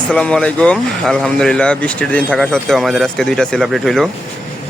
আসসালামু আলাইকুম। আলহামদুলিল্লাহ বৃষ্টির দিন থাকা সত্ত্বেও আমাদের আজকে দুইটা সেল আপডেট হইল।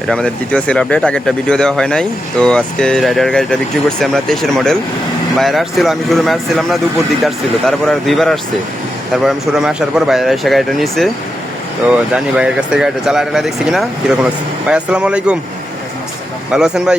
এটা আমাদের দ্বিতীয় সেল আপডেট আগেরটা ভিডিও দেওয়া হয় নাই। তো আজকে রাইডার গাড়িটা বিক্রি করছি আমরা তেইশের মডেল বাইরে আসছিল আমি শোরুমে আসছিলাম না দুপুর দিকে আসছিল। তারপর আর দুইবার আসছে। তারপর আমি শোরুমে আসার পর বাইরে এসে গাড়িটা নিয়েছে তো জানি ভাইয়ের কাছ থেকে গাড়িটা চালা টালা দেখছি কিনা কীরকম লাগছে ভাই আসসালামু আলাইকুম। ভালো আছেন ভাই?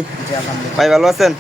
ভাই ভালো আছেন?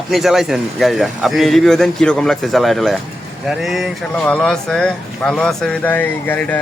আপনি চালাইছেন গাড়িটা? আপনি রিভিউ দেন কীরকম লাগছে চালায় টালায় গাড়ি ইনশাল্লাহ ভালো আছে। ভালো আছে বিদায় এই গাড়িটা।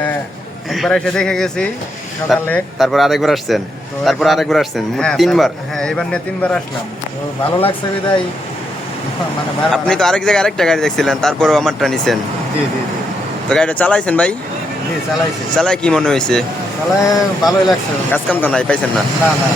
একবার এসে দেখে গেছি সকালে। তারপর আরেকবার আসছেন? তারপর আরেকবার আসছেন? হ্যাঁ, তিনবার? হ্যাঁ এবার নিয়ে তিনবার আসলাম। তো ভালো লাগছে বিদায়। মানে আপনি তো আরেক জায়গায় আরেকটা গাড়ি দেখছিলেন তারপরও আমারটা নিছেন। জি জি জি। তো গাড়িটা চালাইছেন ভাই? জি চালাইছি। চালায় কি মনে হয়েছে? চালায় ভালোই লাগছে। কাজ কাম তো নাই পাইছেন না? না না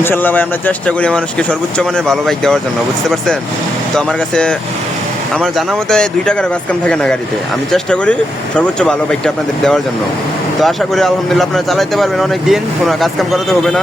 ইনশাল্লাহ ভাই আমরা চেষ্টা করি মানুষকে সর্বোচ্চ মানের ভালো বাইক দেওয়ার জন্য বুঝতে পারছেন? তো আমার কাছে আমার জানা মতে দুই টাকার কাম থাকে না গাড়িতে। আমি চেষ্টা করি সর্বোচ্চ ভালো বাইকটা আপনাদের দেওয়ার জন্য। তো আশা করি আলহামদুলিল্লাহ আপনারা চালাইতে পারবেন অনেক দিন কোনো কাম করাতে হবে না।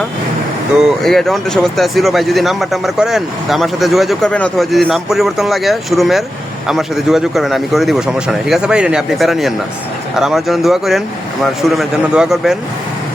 তো এই গাড়িটা অন্টেস অবস্থায় ছিল, ভাই যদি নাম্বার টাম্বার করেন আমার সাথে যোগাযোগ করবেন, অথবা যদি নাম পরিবর্তন লাগে শোরুমের, আমার সাথে যোগাযোগ করবেন, আমি করে দিব, সমস্যা নেই। ঠিক আছে ভাই আপনি প্যারা নিয়েন না। আর আমার জন্য দোয়া করেন, আমার শোরুমের জন্য দোয়া করবেন।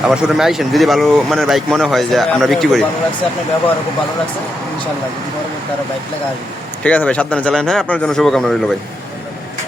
আমার শোরুমে আইসেন যদি ভালো মানের বাইক মনে হয় যে আমরা বিক্রি করি। ভালো লাগছে আপনার ব্যবহার খুব ভালো লাগছে ইনশাল্লাহ যদি পরবর্তী আরও বাইক লাগা আসবে। ঠিক আছে ভাই সাবধানে চালান হ্যাঁ আপনার জন্য শুভকামনা রইল ভাই।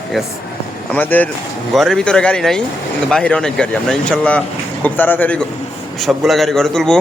ঠিক আছে। আমাদের ঘরের ভিতরে গাড়ি নাই কিন্তু বাইরে অনেক গাড়ি। আমরা ইনশাল্লাহ খুব তাড়াতাড়ি সবগুলা গাড়ি ঘরে তুলবো।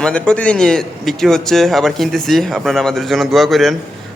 আমাদের প্রতিদিনই বিক্রি হচ্ছে আবার কিনতেছি। আপনারা আমাদের জন্য দোয়া করেন।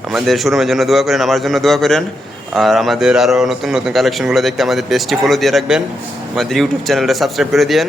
আমাদের শোরুমের জন্য দোয়া করেন আমার জন্য দোয়া করেন। আর আমাদের আরও নতুন নতুন কালেকশনগুলো দেখতে আমাদের পেজটি ফলো দিয়ে রাখবেন। আমাদের ইউটিউব চ্যানেলটা সাবস্ক্রাইব করে দিয়েন।